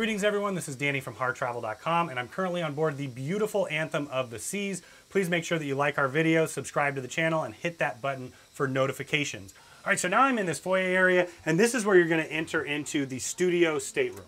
Greetings everyone, this is Danny from HarrTravel.com and I'm currently on board the beautiful Anthem of the Seas. Please make sure that you like our videos, subscribe to the channel, and hit that button for notifications. All right, so now I'm in this foyer area and this is where you're gonna enter into the studio stateroom.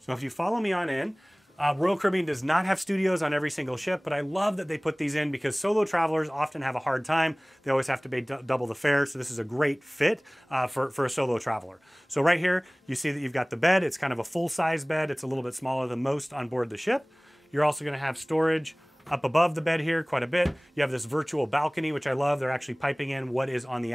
So if you follow me on in, uh, Royal Caribbean does not have studios on every single ship, but I love that they put these in because solo travelers often have a hard time. They always have to pay double the fare, so this is a great fit uh, for, for a solo traveler. So right here, you see that you've got the bed. It's kind of a full-size bed. It's a little bit smaller than most on board the ship. You're also gonna have storage up above the bed here quite a bit. You have this virtual balcony, which I love. They're actually piping in what is on the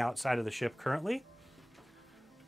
outside of the ship currently.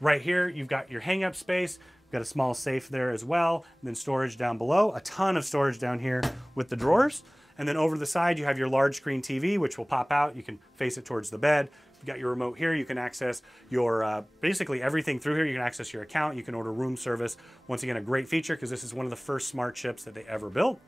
Right here, you've got your hang-up space. Got a small safe there as well, and then storage down below. A ton of storage down here with the drawers. And then over the side, you have your large screen TV, which will pop out. You can face it towards the bed. You've got your remote here. You can access your, uh, basically everything through here. You can access your account. You can order room service. Once again, a great feature because this is one of the first smart ships that they ever built.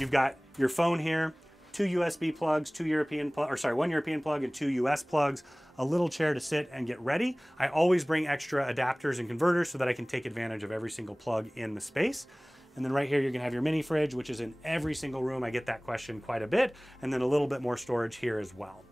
You've got your phone here two USB plugs, two European plug, or sorry, one European plug and two US plugs, a little chair to sit and get ready. I always bring extra adapters and converters so that I can take advantage of every single plug in the space. And then right here, you're gonna have your mini fridge, which is in every single room. I get that question quite a bit. And then a little bit more storage here as well.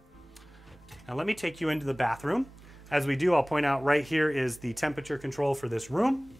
Now let me take you into the bathroom. As we do, I'll point out right here is the temperature control for this room.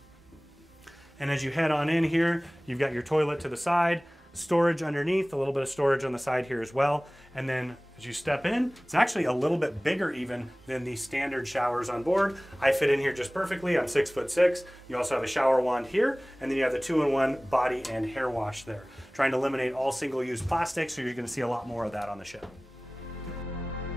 And as you head on in here, you've got your toilet to the side, storage underneath, a little bit of storage on the side here as well. And then as you step in, it's actually a little bit bigger even than the standard showers on board. I fit in here just perfectly. I'm six foot six. You also have a shower wand here, and then you have the two-in-one body and hair wash there. Trying to eliminate all single-use plastic, so you're gonna see a lot more of that on the ship.